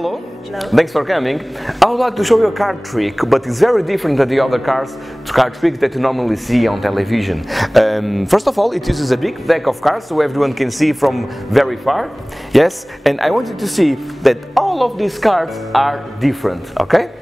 Hello. Hello. Thanks for coming. I would like to show you a card trick, but it's very different than the other cards, card tricks that you normally see on television. Um, first of all, it uses a big deck of cards so everyone can see from very far. Yes, and I want you to see that all of these cards are different, okay?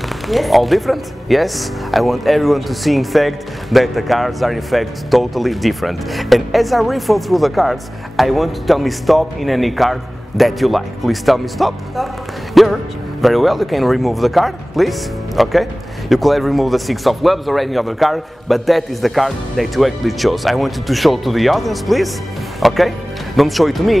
Yes. All different? Yes. I want everyone to see, in fact, that the cards are in fact totally different. And as I riffle through the cards, I want to tell me stop in any card that you like. Please tell me stop. Stop. Here. Very well. You can remove the card, please. Okay. You could remove the six of clubs or any other card, but that is the card that you actually chose. I want you to show to the audience, please. Okay. Don't show it to me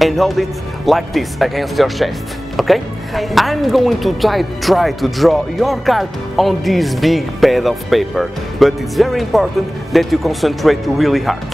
and hold it like this against your chest. Okay. Okay. I'm going to try, try to draw your card on this big pad of paper, but it's very important that you concentrate really hard.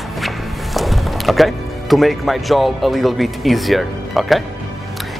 Okay? To make my job a little bit easier. Okay?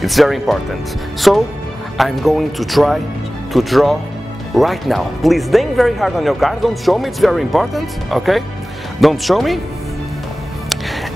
It's very important. So, I'm going to try to draw right now. Please think very hard on your card. Don't show me, it's very important. Okay? Don't show me.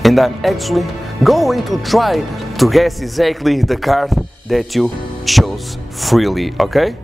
And I'm actually going to try to guess exactly the card that you chose freely, okay?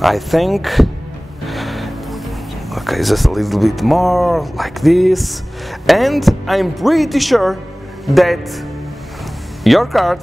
I think, okay, just a little bit more, like this. And I'm pretty sure that your card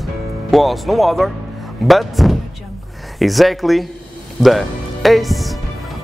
was no other but exactly the ace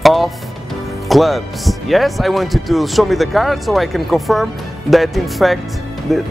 of clubs. Yes, I want you to show me the card so I can confirm that in fact the,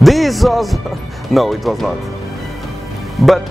this was no, it was not. But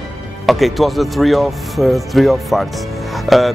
okay, it was the three of uh, three of hearts. Uh,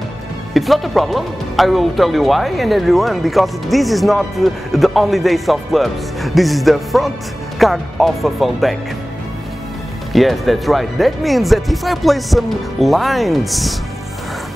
it's not a problem. I will tell you why and everyone because this is not uh, the only ace of clubs. This is the front card of a full deck. Yes, that's right. That means that if I play some lines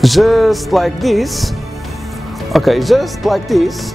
just like this, okay, just like this,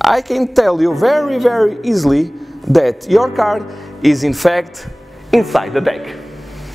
I can tell you very, very easily that your card is in fact inside the deck.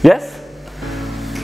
Yes?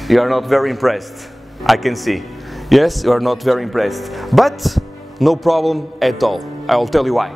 You are not very impressed, I can see. Yes, you are not very impressed. But no problem at all. I will tell you why.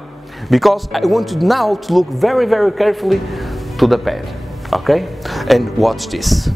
Because I want you now to look very, very carefully to the pad. Okay? And watch this.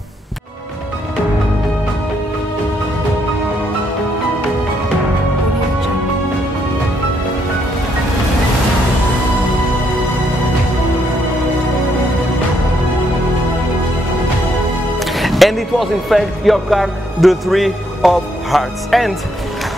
And it was in fact your card the three of hearts. And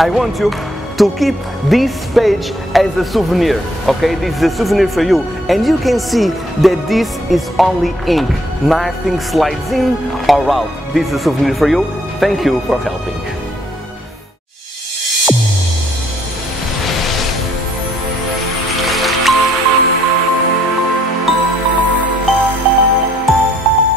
I want you to keep this page as a souvenir okay? This is a souvenir for you. And you can see that this is only ink. Nothing slides in or out. This is a souvenir for you. Thank you for helping